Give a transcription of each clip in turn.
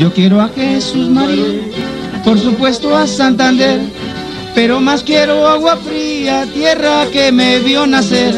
Yo quiero a Jesús María, por supuesto a Santander, pero más quiero agua fría, tierra que me vio nacer.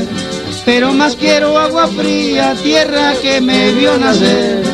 Pero más quiero agua fría, tierra que me vio nacer.